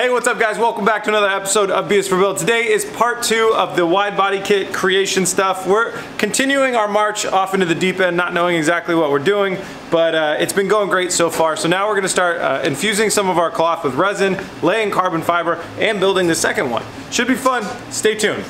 Hey, what's up guys? Welcome back to another episode of B is for Build. Today is part two of the wide body kit creation stuff. We're continuing our march off into the deep end, not knowing exactly what we're doing, but uh, it's been going great so far. So now we're gonna start uh, infusing some of our cloth with resin, laying carbon fiber, and building the second one. Should be fun, stay tuned.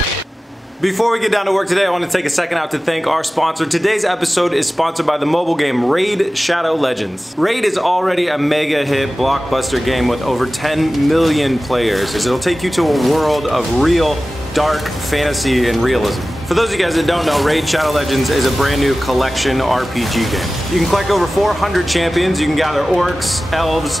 Before we get down to work today, I want to take a second out to thank our sponsor. Today's episode is sponsored by the mobile game Raid Shadow Legends. Raid is already a mega hit blockbuster game with over 10 million players. It'll take you to a world of real, dark fantasy and realism. For those of you guys that don't know, Raid Shadow Legends is a brand new collection RPG game. You can collect over 400 champions, you can gather orcs, elves,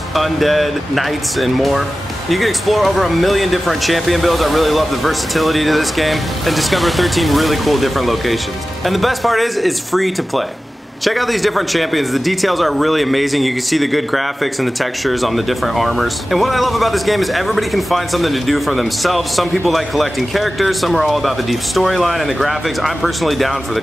undead, knights, and more. You can explore over a million different champion builds. I really love the versatility to this game and discover 13 really cool different locations. And the best part is, it's free to play. Check out these different champions. The details are really amazing. You can see the good graphics and the textures on the different armors. And what I love about this game is everybody can find something to do for themselves. Some people like collecting characters. Some are all about the deep storyline and the graphics. I'm personally down for the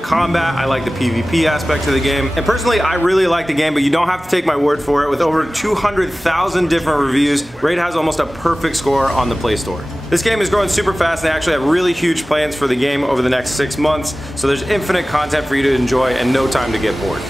combat. I like the PvP aspect of the game. And personally, I really like the game, but you don't have to take my word for it. With over 200,000 different reviews, Raid has almost a perfect score on the Play Store. This game is growing super fast and they actually have really huge plans for the game over the next six months. So there's infinite content for you to enjoy and no time to get bored.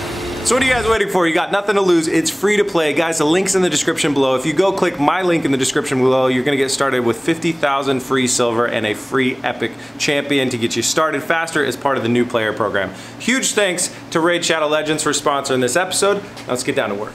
So what are you guys waiting for? You got nothing to lose. It's free to play. Guys, the link's in the description below. If you go click my link in the description below, you're gonna get started with 50,000 free silver and a free epic champion to get you started faster as part of the new player program. Huge thanks to Raid Shadow Legends for sponsoring this episode. Now let's get down to work.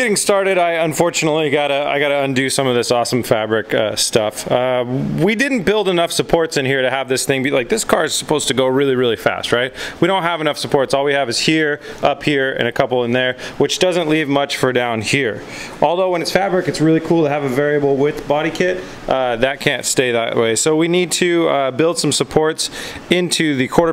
Getting started, I unfortunately gotta I gotta undo some of this awesome fabric uh, stuff. Uh, we didn't build enough supports in here to have this thing be like this car is supposed to go really really fast, right? We don't have enough supports. All we have is here, up here, and a couple in there, which doesn't leave much for down here. Although when it's fabric, it's really cool to have a variable width body kit. Uh, that can't stay that way. So we need to uh, build some supports into the quarter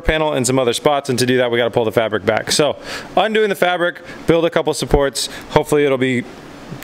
panel and some other spots, and to do that, we got to pull the fabric back. So undoing the fabric, build a couple supports. Hopefully it'll be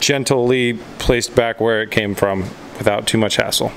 gently placed back where it came from without too much hassle.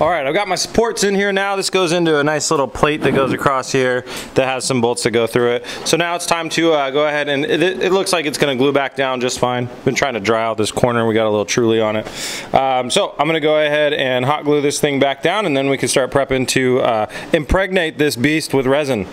All right, I've got my supports in here now. This goes into a nice little plate that goes across here that has some bolts that go through it. So now it's time to uh, go ahead and it, it, looks like it's gonna glue back down just fine. Been trying to dry out this corner. We got a little truly on it. Um, so I'm gonna go ahead and hot glue this thing back down and then we can start prepping to uh, impregnate this beast with resin.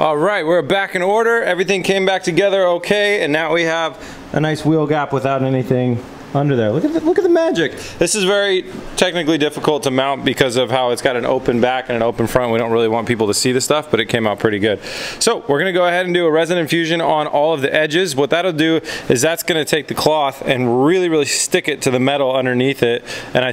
All right, we're back in order. Everything came back together okay, and now we have a nice wheel gap without anything under there. Look at the, look at the magic. This is very technically difficult to mount because of how it's got an open back and an open front. We don't really want people to see the stuff, but it came out pretty good. So we're gonna go ahead and do a resin infusion on all of the edges. What that'll do is that's gonna take the cloth and really, really stick it to the metal underneath it. And I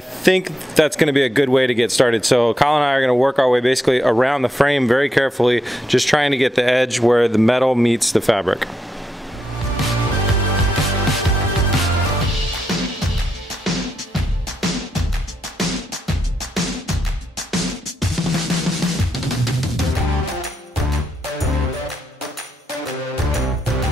think that's gonna be a good way to get started. So Kyle and I are gonna work our way basically around the frame very carefully, just trying to get the edge where the metal meets the fabric.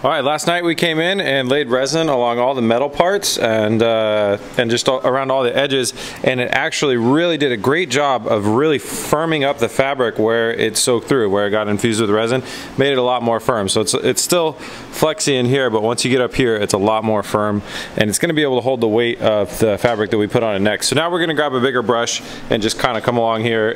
All right, last night we came in and laid resin along all the metal parts and uh, and just all, around all the edges, and it actually really did a great job of really firming up the fabric where it soaked through, where it got infused with resin, made it a lot more firm. So it's, it's still flexy in here, but once you get up here, it's a lot more firm, and it's gonna be able to hold the weight of the fabric that we put on it next. So now we're gonna grab a bigger brush and just kind of come along here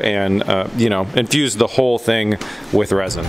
and, uh, you know, infuse the whole thing with resin.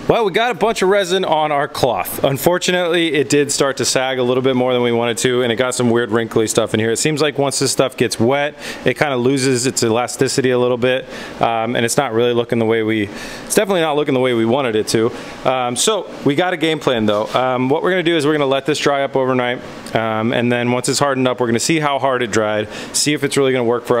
Well, we got a bunch of resin on our cloth. Unfortunately, it did start to sag a little bit more than we wanted to, and it got some weird wrinkly stuff in here. It seems like once this stuff gets wet, it kind of loses its elasticity a little bit, um, and it's not really looking the way we, it's definitely not looking the way we wanted it to. Um, so we got a game plan though. Um, what we're gonna do is we're gonna let this dry up overnight, um, and then once it's hardened up, we're gonna see how hard it dried, see if it's really gonna work for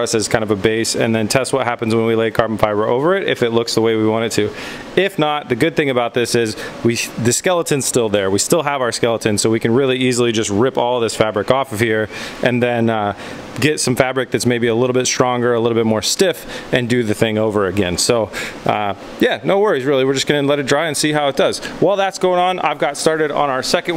us as kind of a base, and then test what happens when we lay carbon fiber over it, if it looks the way we want it to. If not, the good thing about this is we the skeleton's still there. We still have our skeleton, so we can really easily just rip all this fabric off of here and then uh, get some fabric that's maybe a little bit stronger, a little bit more stiff, and do the thing over again. So uh, yeah, no worries really. We're just gonna let it dry and see how it does. While that's going on, I've got started on our second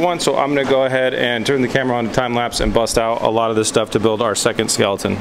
one, so I'm gonna go ahead and turn the camera on to time lapse and bust out a lot of this stuff to build our second skeleton.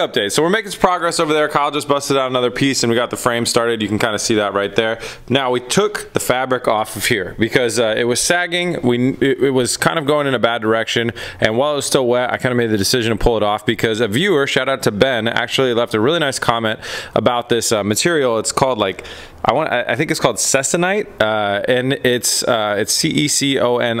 Update. So we're making some progress over there. Kyle just busted out another piece and we got the frame started. You can kind of see that right there. Now we took the fabric off of here because uh, it was sagging. We it, it, was kind of going in a bad direction. And while it was still wet, I kind of made the decision to pull it off because a viewer, shout out to Ben, actually left a really nice comment about this uh, material. It's called like I want. I think it's called Ceconite, uh, and it's uh, it's C E C O N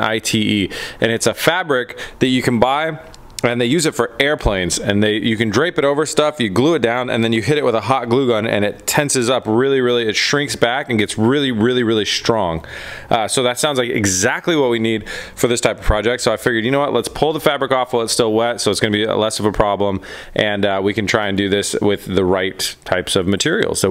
I T E, and it's a fabric that you can buy and they use it for airplanes and they you can drape it over stuff you glue it down and then you hit it with a hot glue gun and it tenses up really really it shrinks back and gets really really really strong. Uh, so that sounds like exactly what we need for this type of project. So I figured you know what let's pull the fabric off while it's still wet so it's gonna be less of a problem and uh, we can try and do this with the right types of materials that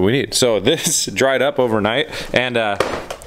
we need. So this dried up overnight and uh,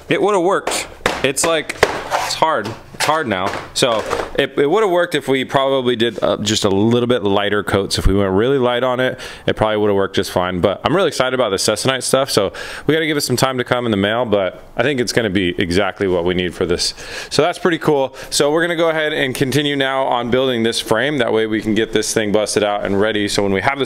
it would have worked. It's like it's hard hard now. So it, it would have worked if we probably did uh, just a little bit lighter coats. If we went really light on it, it probably would have worked just fine. But I'm really excited about the Ceconite stuff. So we got to give it some time to come in the mail, but I think it's going to be exactly what we need for this. So that's pretty cool. So we're going to go ahead and continue now on building this frame. That way we can get this thing busted out and ready. So when we have the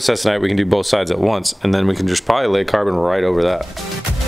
Ceconite, we can do both sides at once. And then we can just probably lay carbon right over that.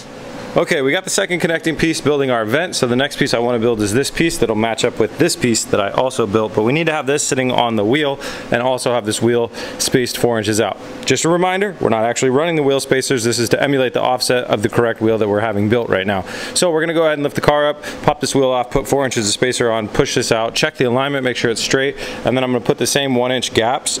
Okay, we got the second connecting piece building our vent, so the next piece I want to build is this piece that'll match up with this piece that I also built, but we need to have this sitting on the wheel and also have this wheel spaced four inches out. Just a reminder, we're not actually running the wheel spacers, this is to emulate the offset of the correct wheel that we're having built right now. So we're gonna go ahead and lift the car up, pop this wheel off, put four inches of spacer on, push this out, check the alignment, make sure it's straight, and then I'm gonna put the same one inch gaps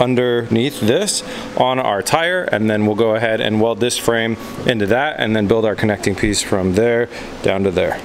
underneath this on our tire, and then we'll go ahead and weld this frame into that, and then build our connecting piece from there down to there.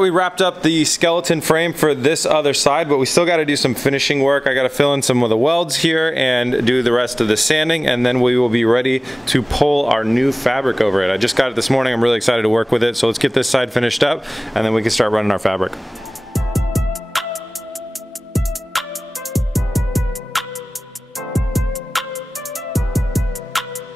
We wrapped up the skeleton frame for this other side, but we still got to do some finishing work. I got to fill in some of the welds here and do the rest of the sanding, and then we will be ready to pull our new fabric over it. I just got it this morning. I'm really excited to work with it. So let's get this side finished up, and then we can start running our fabric.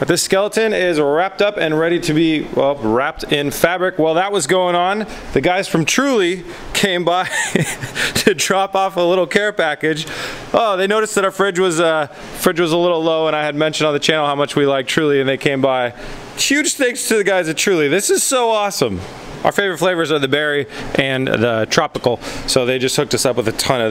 But this skeleton is wrapped up and ready to be, well, wrapped in fabric. While that was going on, the guys from Truly came by to drop off a little care package. Oh, they noticed that our fridge was, uh, fridge was a little low and I had mentioned on the channel how much we like Truly and they came by. Huge thanks to the guys at Truly. This is so awesome. Our favorite flavors are the berry and the tropical, so they just hooked us up with a ton of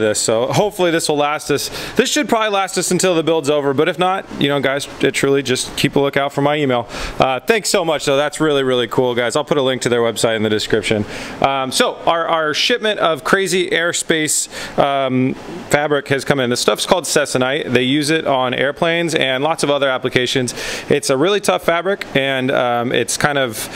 this. So hopefully this will last us. This should probably last us until the build's over, but if not, you know, guys, it truly just keep a lookout for my email. Uh, thanks so much, though. That's really, really cool, guys. I'll put a link to their website in the description. Um, so our, our shipment of crazy airspace um, fabric has come in. This stuff's called Ceconite. They use it on airplanes and lots of other applications. It's a really tough fabric and um, it's kind of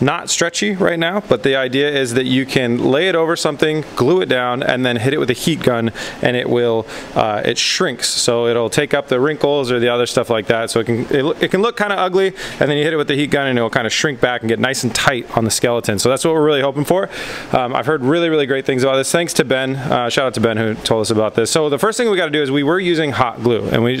not stretchy right now, but the idea is that you can lay it over something, glue it down, and then hit it with a heat gun, and it will, uh, it shrinks. So it'll take up the wrinkles or the other stuff like that. So it can, it, it can look kind of ugly, and then you hit it with the heat gun, and it will kind of shrink back and get nice and tight on the skeleton. So that's what we're really hoping for. Um, I've heard really, really great things about this. Thanks to Ben. Uh, shout out to Ben who told us about this. So the first thing we got to do is we were using hot glue, and we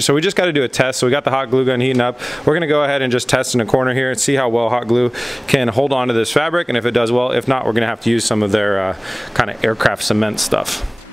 so we just got to do a test. So we got the hot glue gun heating up. We're gonna go ahead and just test in a corner here and see how well hot glue can hold on to this fabric, and if it does well, if not, we're gonna have to use some of their uh, kind of aircraft cement stuff.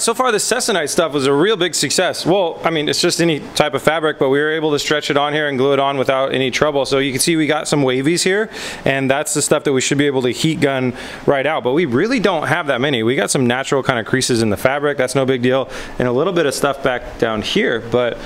Right, so far the Ceconite stuff was a real big success. Well, I mean, it's just any type of fabric, but we were able to stretch it on here and glue it on without any trouble. So you can see we got some wavies here, and that's the stuff that we should be able to heat gun right out. But we really don't have that many. We got some natural kind of creases in the fabric, that's no big deal, and a little bit of stuff back down here, but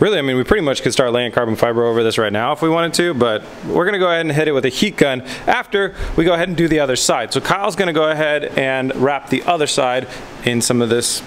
Really, I mean, we pretty much could start laying carbon fiber over this right now if we wanted to, but we're gonna go ahead and hit it with a heat gun after we go ahead and do the other side. So Kyle's gonna go ahead and wrap the other side in some of this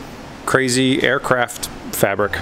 crazy aircraft fabric.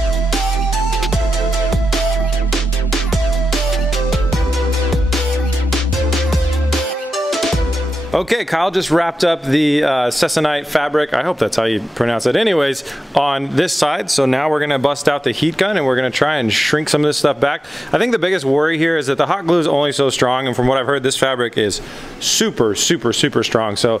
Okay, Kyle just wrapped up the uh, fabric, I hope that's how you pronounce it anyways, on this side. So now we're gonna bust out the heat gun and we're gonna try and shrink some of this stuff back. I think the biggest worry here is that the hot glue is only so strong and from what I've heard, this fabric is super, super, super strong. So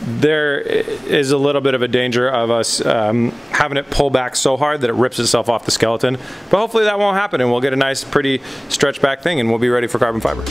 there is a little bit of a danger of us um, having it pull back so hard that it rips itself off the skeleton. But hopefully that won't happen and we'll get a nice, pretty stretch back thing and we'll be ready for carbon fiber.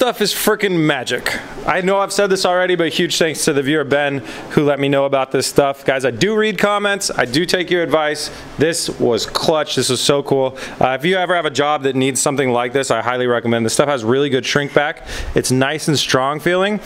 Stuff is freaking magic. I know I've said this already, but huge thanks to the viewer Ben who let me know about this stuff. Guys, I do read comments. I do take your advice. This was clutch. This was so cool. Uh, if you ever have a job that needs something like this, I highly recommend. This stuff has really good shrink back. It's nice and strong feeling.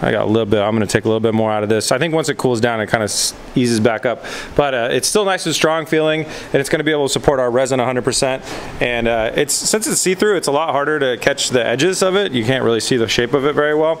I got a little bit, I'm gonna take a little bit more out of this. I think once it cools down, it kind of eases back up. But uh, it's still nice and strong feeling, and it's gonna be able to support our resin 100%. And uh, it's since it's see-through, it's a lot harder to catch the edges of it. You can't really see the shape of it very well.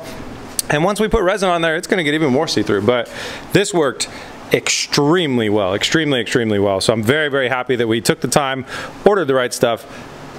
And once we put resin on there, it's gonna get even more see-through. But this worked extremely well, extremely, extremely well. So I'm very, very happy that we took the time, ordered the right stuff,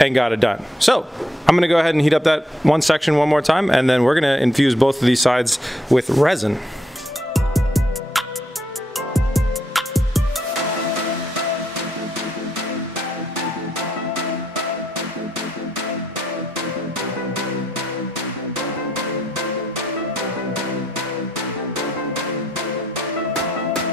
and got it done. So I'm gonna go ahead and heat up that one section one more time and then we're gonna infuse both of these sides with resin.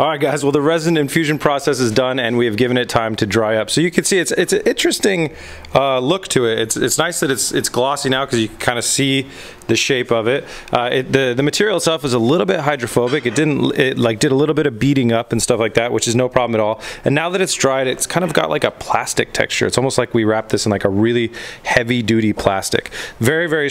All right, guys. Well, the resin infusion process is done, and we have given it time to dry up. So you can see it's it's an interesting uh, look to it. It's it's nice that it's it's glossy now because you can kind of see the shape of it. Uh, it. the the material itself is a little bit hydrophobic. It didn't it like did a little bit of beating up and stuff like that, which is no problem at all. And now that it's dried, it's kind of got like a plastic texture. It's almost like we wrapped this in like a really heavy duty plastic. Very very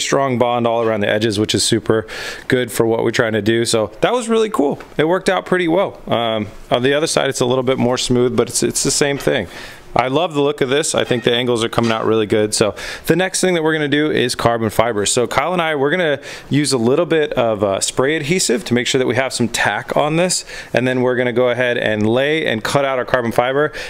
strong bond all around the edges, which is super good for what we're trying to do. So that was really cool. It worked out pretty well. Um, on the other side, it's a little bit more smooth, but it's, it's the same thing. I love the look of this. I think the angles are coming out really good. So the next thing that we're gonna do is carbon fiber. So Kyle and I, we're gonna use a little bit of uh, spray adhesive to make sure that we have some tack on this. And then we're gonna go ahead and lay and cut out our carbon fiber.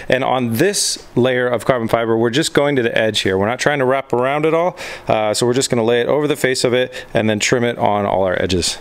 And on this layer of carbon fiber, we're just going to the edge here. We're not trying to wrap around it all. Uh, so we're just gonna lay it over the face of it and then trim it on all our edges.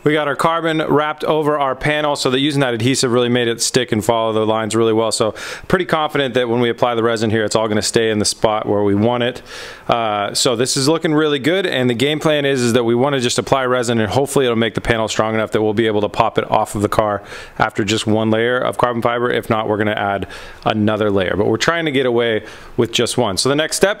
We got our carbon wrapped over our panel so that using that adhesive really made it stick and follow the lines really well. So pretty confident that when we apply the resin here, it's all gonna stay in the spot where we want it. Uh, so this is looking really good and the game plan is, is that we wanna just apply resin and hopefully it'll make the panel strong enough that we'll be able to pop it off of the car after just one layer of carbon fiber. If not, we're gonna add another layer, but we're trying to get away with just one. So the next step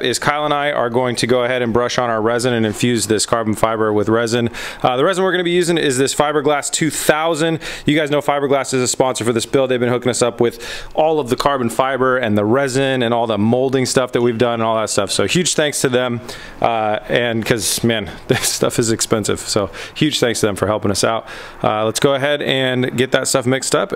is Kyle and I are going to go ahead and brush on our resin and infuse this carbon fiber with resin. Uh, the resin we're gonna be using is this Fibre Glast 2000. You guys know Fibre Glast is a sponsor for this build. They've been hooking us up with all of the carbon fiber and the resin and all the molding stuff that we've done and all that stuff. So huge thanks to them. Uh, and because, man, this stuff is expensive. So huge thanks to them for helping us out. Uh, let's go ahead and get that stuff mixed up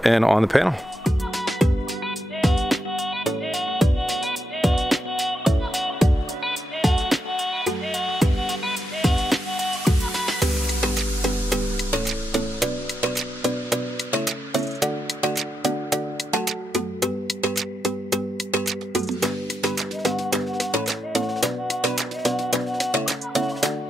and on the panel.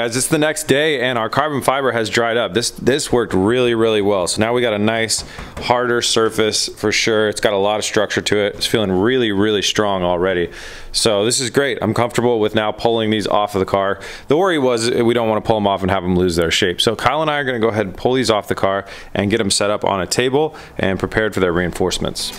Guys, it's the next day and our carbon fiber has dried up. This this worked really, really well. So now we got a nice, harder surface for sure. It's got a lot of structure to it. It's feeling really, really strong already. So this is great. I'm comfortable with now pulling these off of the car. The worry was we don't want to pull them off and have them lose their shape. So Kyle and I are gonna go ahead and pull these off the car and get them set up on a table and prepared for their reinforcements.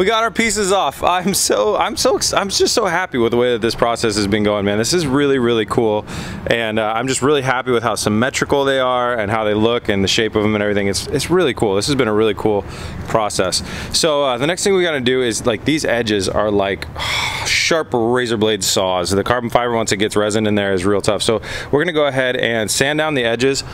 We got our pieces off. I'm so, I'm so, I'm just so happy with the way that this process has been going, man. This is really, really cool. And uh, I'm just really happy with how symmetrical they are and how they look and the shape of them and everything. It's, it's really cool. This has been a really cool process. So uh, the next thing we gotta do is like these edges are like sharp razor blade saws. The carbon fiber, once it gets resin in there, is real tough. So we're gonna go ahead and sand down the edges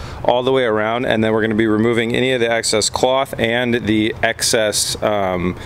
all the way around and then we're gonna be removing any of the excess cloth and the excess um,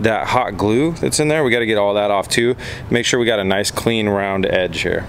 that hot glue that's in there. We got to get all that off too. Make sure we got a nice clean round edge here.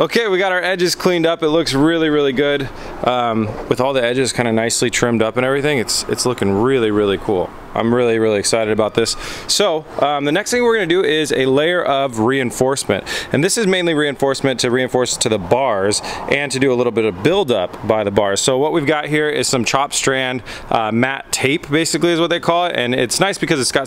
Okay, we got our edges cleaned up. It looks really, really good. Um, with all the edges kind of nicely trimmed up and everything, it's, it's looking really, really cool. I'm really, really excited about this. So um, the next thing we're gonna do is a layer of reinforcement. And this is mainly reinforcement to reinforce to the bars and to do a little bit of buildup by the bars. So what we've got here is some chop strand uh, mat tape, basically is what they call it. And it's nice because it's got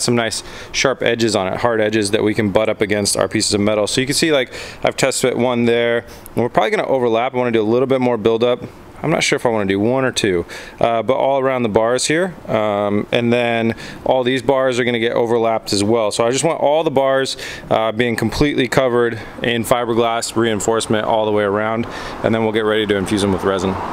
some nice sharp edges on it, hard edges that we can butt up against our pieces of metal. So you can see like I've test fit one there. And we're probably gonna overlap. I wanna do a little bit more buildup I'm not sure if I want to do one or two, uh, but all around the bars here. Um, and then all these bars are going to get overlapped as well. So I just want all the bars uh, being completely covered in fiberglass reinforcement all the way around. And then we'll get ready to infuse them with resin.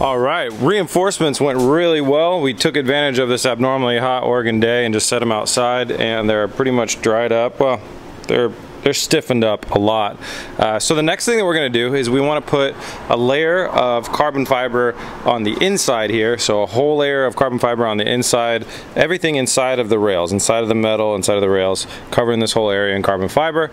All right, reinforcements went really well. We took advantage of this abnormally hot Oregon day and just set them outside and they're pretty much dried up. Well, they're they're stiffened up a lot. Uh, so the next thing that we're gonna do is we wanna put a layer of carbon fiber on the inside here. So a whole layer of carbon fiber on the inside, everything inside of the rails, inside of the metal, inside of the rails, covering this whole area in carbon fiber.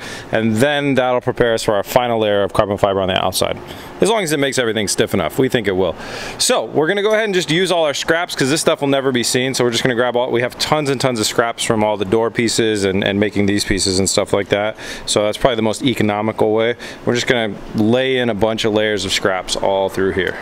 And then that'll prepare us for our final layer of carbon fiber on the outside. As long as it makes everything stiff enough, we think it will. So we're gonna go ahead and just use all our scraps because this stuff will never be seen. So we're just gonna grab all, we have tons and tons of scraps from all the door pieces and, and making these pieces and stuff like that. So that's probably the most economical way. We're just gonna lay in a bunch of layers of scraps all through here.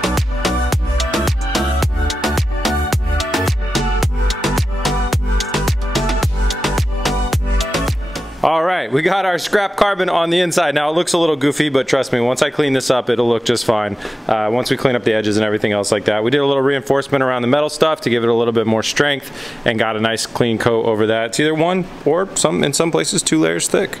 Scrap carbon on the inside. Now it looks a little goofy, but trust me, once I clean this up, it'll look just fine. Uh, once we clean up the edges and everything else like that. We did a little reinforcement around the metal stuff to give it a little bit more strength and got a nice clean coat over that. It's either one or some in some places two layers thick.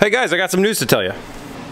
Hey guys, I got some news to tell you.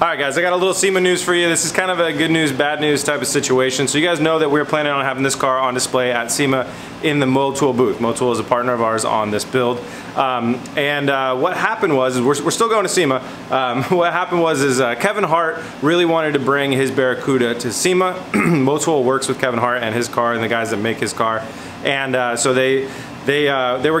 Alright guys, I got a little SEMA news for you. This is kind of a good news, bad news type of situation. So you guys know that we're planning on having this car on display at SEMA in the Motul booth. Motul is a partner of ours on this build. Um, and uh, what happened was, we're, we're, still going to SEMA. Um, what happened was is uh, Kevin Hart really wanted to bring his Barracuda to SEMA. Motul works with Kevin Hart and his car and the guys that make his car. And uh, so they, they, uh, they were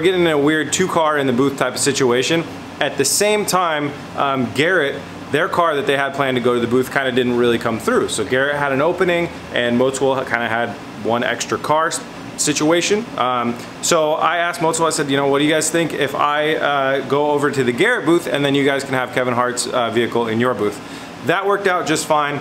getting in a weird two car in the booth type of situation. At the same time, um, Garrett their car that they had planned to go to the booth kind of didn't really come through. So Garrett had an opening and Motul kind of had one extra car situation. Um, so I asked Motul, I said, you know, what do you guys think if I uh, go over to the Garrett booth and then you guys can have Kevin Hart's uh, vehicle in your booth. That worked out just fine.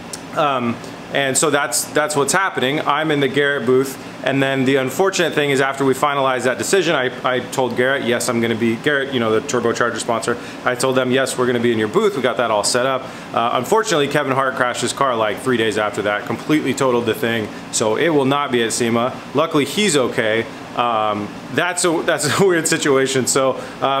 Um, and so that's, that's what's happening. I'm in the Garrett booth and then the unfortunate thing is after we finalized that decision, I, I told Garrett, yes, I'm gonna be, Garrett, you know, the turbocharger sponsor, I told them, yes, we're gonna be in your booth. We got that all set up. Uh, unfortunately, Kevin Hart crashed his car like three days after that, completely totaled the thing. So it will not be at SEMA. Luckily, he's okay. Um, that's a that's a weird situation. So uh,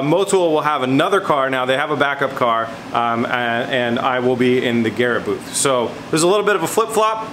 Motul will have another car now. They have a backup car, um, and, and, I will be in the Garrett booth. So there's a little bit of a flip flop,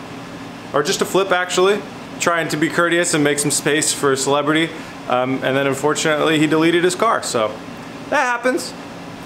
or just a flip actually trying to be courteous and make some space for a celebrity. Um, and then unfortunately he deleted his car. So that happens.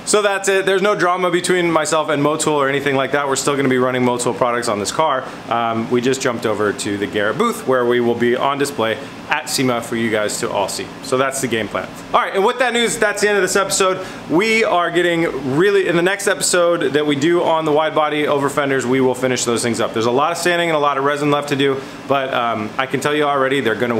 So that's it. There's no drama between myself and Motul or anything like that. We're still going to be running Motul products on this car. Um, we just jumped over to the Garrett booth where we will be on display at SEMA for you guys to all see. So that's the game plan. All right, and with that news, that's the end of this episode. We are getting really, in the next episode that we do on the wide body over fenders, we will finish those things up. There's a lot of sanding and a lot of resin left to do, but um, I can tell you already they're gonna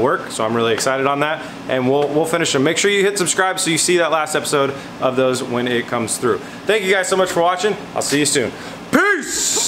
work, so I'm really excited on that, and we'll, we'll finish them. Make sure you hit subscribe so you see that last episode of those when it comes through. Thank you guys so much for watching. I'll see you soon. Peace!